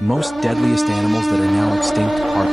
Most Deadliest Animals That Are Now Extinct Part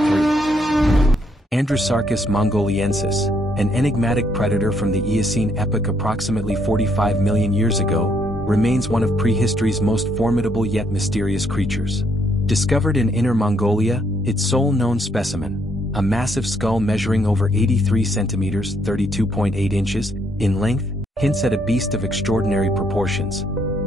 3 Andrewsarchus mongoliensis, an enigmatic predator from the Eocene epoch approximately 45 million years ago, remains one of prehistory's most formidable yet mysterious creatures. Discovered in Inner Mongolia, its sole known specimen, a massive skull measuring over 83 centimeters 32.8 inches in length, hints at a beast of extraordinary proportions.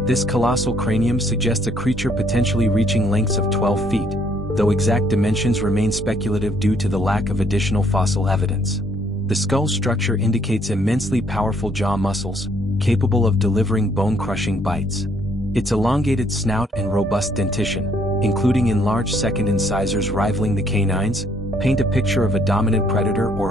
This colossal cranium suggests a creature potentially reaching lengths of 12 feet, though exact dimensions remain speculative due to the lack of additional fossil evidence. The skull structure indicates immensely powerful jaw muscles, capable of delivering bone-crushing bites. Its elongated snout and robust dentition, including enlarged second incisors rivaling the canines, paint a picture of a dominant predator or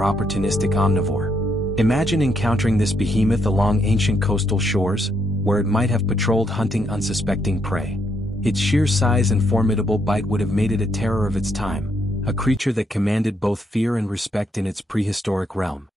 opportunistic omnivore. Imagine encountering this behemoth along ancient coastal shores, where it might have patrolled hunting unsuspecting prey. Its sheer size and formidable bite would have made it a terror of its time, a creature that commanded both fear and respect in its prehistoric realm.